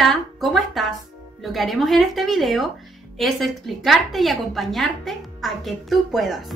Hola, ¿cómo estás? Lo que haremos en este video es explicarte y acompañarte a que tú puedas.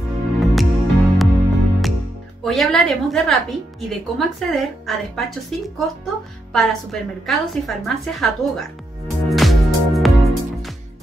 Hoy hablaremos de Rappi y de cómo acceder a despachos sin costo para supermercados y farmacias a tu hogar.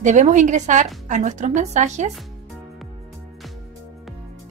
Debemos ingresar a nuestros mensajes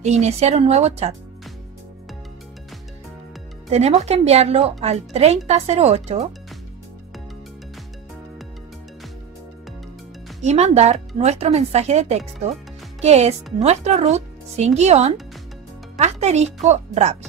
e iniciar un nuevo chat. Tenemos que enviarlo al 3008 y mandar nuestro mensaje de texto que es nuestro root sin guion asterisco Rappi.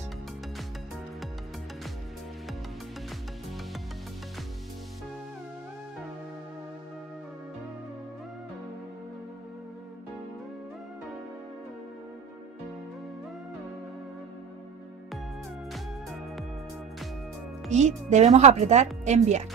Y debemos apretar enviar.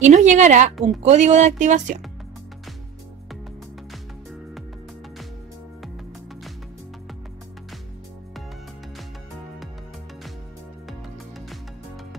Y nos llegará un código de activación.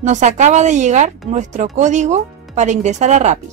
Nos acaba de llegar nuestro código para ingresar a Rappi.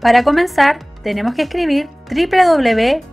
Para comenzar, tenemos que escribir www.rappi.cl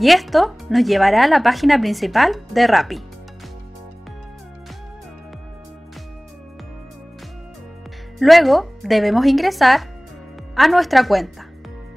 y esto nos llevará a la página principal de Rappi. Luego debemos ingresar a nuestra cuenta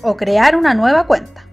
o crear una nueva cuenta.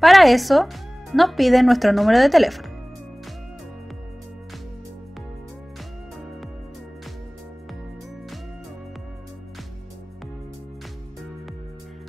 Para eso nos piden nuestro número de teléfono.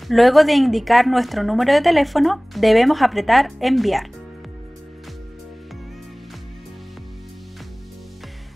Luego de indicar nuestro número de teléfono, debemos apretar enviar.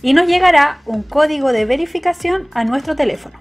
Y nos llegará un código de verificación a nuestro teléfono.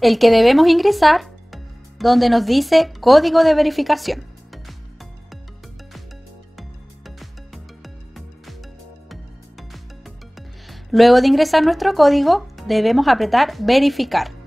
El que debemos ingresar donde nos dice código de verificación. Luego de ingresar nuestro código, debemos apretar verificar.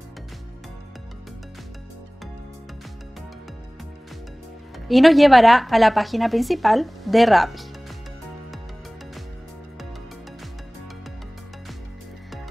Y nos llevará a la página principal de Rappi.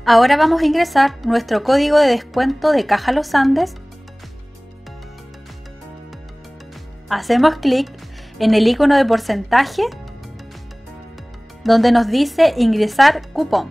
Ahora vamos a ingresar nuestro código de descuento de Caja Los Andes. Hacemos clic en el icono de porcentaje donde nos dice ingresar cupón.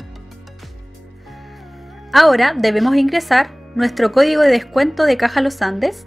Ahora debemos ingresar nuestro código de descuento de Caja Los Andes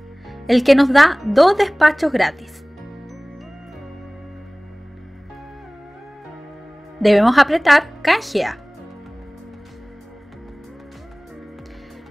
el que nos da dos despachos gratis. Debemos apretar Canjea.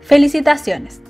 Felicitaciones.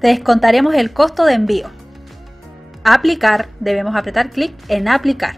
Te descontaremos el costo de envío. Aplicar. Debemos apretar clic en aplicar.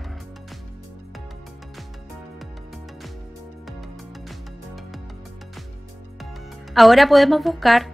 Ahora podemos buscar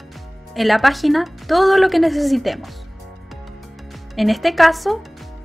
en la página todo lo que necesitemos. En este caso,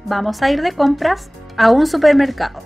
vamos a ir de compras a un supermercado.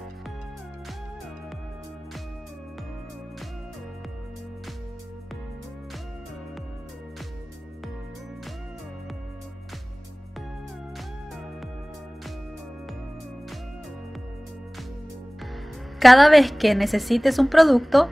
Cada vez que necesites un producto,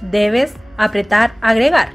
debes apretar agregar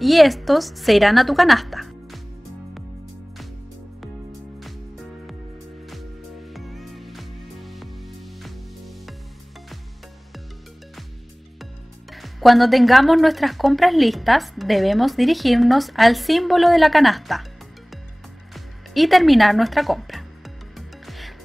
y estos se irán a tu canasta. Cuando tengamos nuestras compras listas, debemos dirigirnos al símbolo de la canasta y terminar nuestra compra.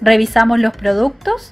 Revisamos los productos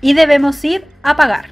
y debemos ir a pagar.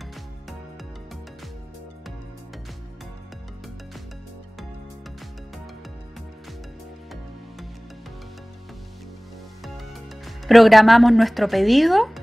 Programamos nuestro pedido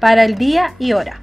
para el día y hora.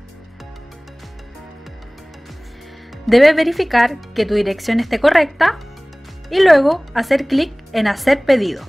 Debes verificar que tu dirección esté correcta y luego hacer clic en hacer pedido.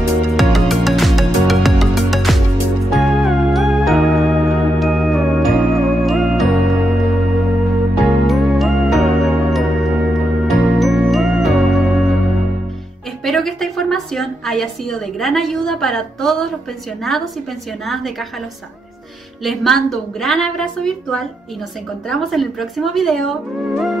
Información haya sido de gran ayuda para todos los pensionados y pensionadas de Caja Los Andes. Les mando un gran abrazo virtual y nos encontramos en el próximo video.